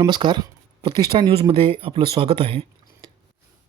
नमस्कार. प्रतिष्ठा न्यूजमध्ये आपलं स्वागत आहे.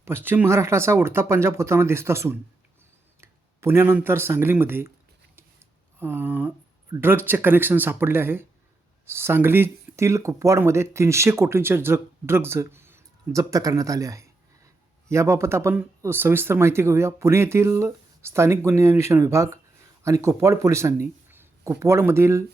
पश्चिम महाराष्ट्राचा उडता पंजाब होताना दिसत असून पुण्यानंतर सांगलीमध्ये अं, कनेक्शन सापडले आहे. सांगलीतील कुपवाडमध्ये तीनशे कोटींचे ड्रग ड्रग्ज जप्त करण्यात आले आहे. याबाबत आपण सविस्तर माहिती घेऊया. पुणे येथील स्थानिक गुन्हे अन्वेषण विभाग आणि कुपवाड पोलिसांनी कुपवाडमधील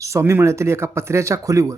स्वामी मळ्यातील एका पत्र्याच्या खोलीवर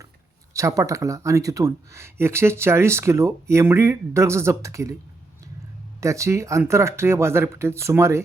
छापा टाकला आणि तिथून एकशे चाळीस किलो एम डी ड्रग्ज जप्त केले. त्याची आंतरराष्ट्रीय बाजारपेठेत सुमारे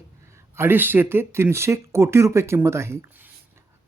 अडीचशे ते तीनशे कोटी रुपये किंमत आहे.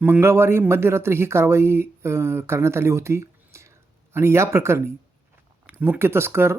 मंगळवारी मध्यरात्री ही कारवाई करण्यात आली होती आणि या प्रकरणी मुख्य तस्कर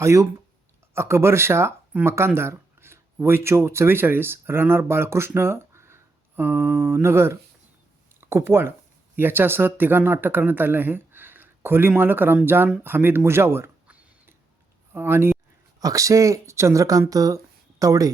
आयुब अकबर शाह मकानदार वय चो चव्वेचाळीस राहणार बाळकृष्ण नगर कुपवाड याच्यासह तिघांना अटक करण्यात आली आहे. खोली मालक रमजान हमीद मुजावर आणि अक्षय चंद्रकांत तवडे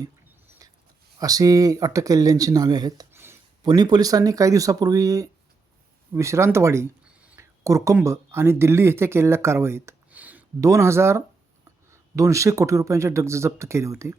अशी अटक केलेल्यांची नावे आहेत. पुणे पोलिसांनी काही दिवसापूर्वी विश्रांतवाडी कुरकुंब आणि दिल्ली येथे केलेल्या कारवाईत दोन हजार दोनशे कोटी रुपयांचे ड्रग्ज जप्त केले होते.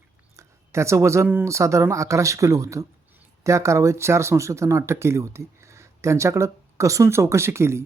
त्याचं वजन साधारण अकराशे किलो होतं. त्या कारवाईत चार संशयितांना अटक केली होती. त्यांच्याकडं कसून चौकशी केली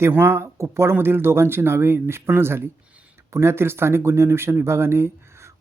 तेव्हा कुपवाडमधील दोघांची नावे निष्पन्न झाली. पुण्यातील स्थानिक गुन्हे अन्वेषण विभागाने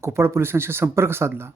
कुपवाड पोलिसांशी संपर्क साधला.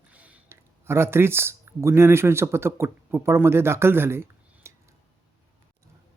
रात्रीच गुन्हे अन्वेषणचं पथक कुट कुपवाडमध्ये दाखल झाले.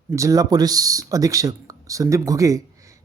जिल्हा पोलीस अधीक्षक संदीप घुगे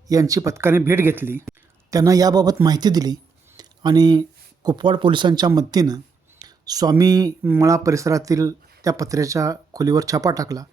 यांची पथकाने भेट घेतली. त्यांना याबाबत माहिती दिली आणि कुपवाड पोलिसांच्या मदतीनं स्वामी मळा परिसरातील त्या पत्र्याच्या खोलीवर छापा टाकला.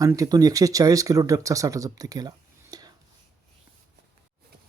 आणि तिथून एकशे चाळीस किलो ड्रगचा साठा जप्त केला.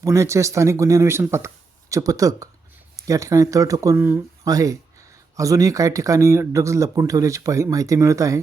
पुण्याचे स्थानिक गुन्हे अन्वेषण पथकचे पथक या ठिकाणी तळ ठोकून आहे. अजूनही काही ठिकाणी ड्रग्ज लपवून ठेवल्याची पाहि माहिती मिळत आहे.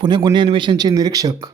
पुणे गुन्हे अन्वेषणचे निरीक्षक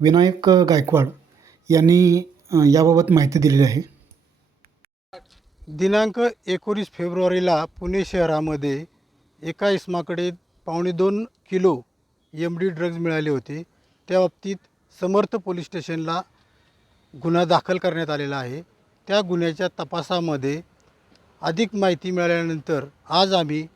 विनायक गायकवाड यांनी याबाबत माहिती दिलेली आहे. दिनांक एकोणीस फेब्रुवारीला पुणे शहरामध्ये एका इसमाकडे पावणे दोन किलो एम डी ड्रग्ज मिळाले होते. त्या बाबतीत समर्थ पोलीस स्टेशनला गुन्हा दाखल करण्यात आलेला आहे. त्या गुन्ह्याच्या तपासामध्ये अधिक माहिती मिळाल्यानंतर आज आम्ही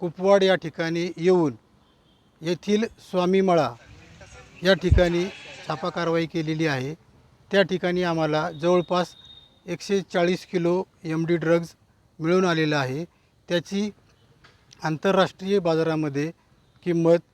कुपवाड या ठिकाणी येऊन येथील स्वामीमळा या ठिकाणी छापा कारवाई केलेली आहे. त्या ठिकाणी आम्हाला जवळपास एकशे चाळीस किलो एम डी ड्रग्ज मिळून आलेलं आहे. त्याची आंतरराष्ट्रीय बाजारामध्ये किंमत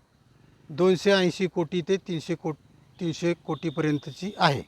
दोनशे ऐंशी कोटी ते तीनशे को तीनशे कोटीपर्यंतची आहे.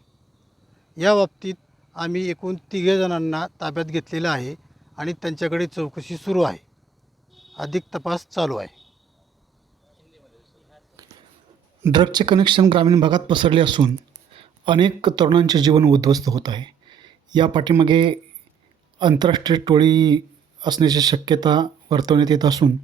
या बाबतीत आम्ही एकूण तिघे जणांना ताब्यात घेतलेलं आहे आणि त्यांच्याकडे चौकशी सुरू आहे. अधिक तपास चालू आहे. ड्रगचे कनेक्शन ग्रामीण भागात पसरले असून अनेक तरुणांचे जीवन उद्ध्वस्त होत आहे. या पाठीमागे आंतरराष्ट्रीय टोळी असण्याची शक्यता वर्तवण्यात येत असून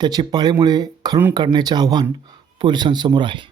त्याची पाळेमुळे खणून काढण्याचे आव्हान पोलिसांसमोर आहे.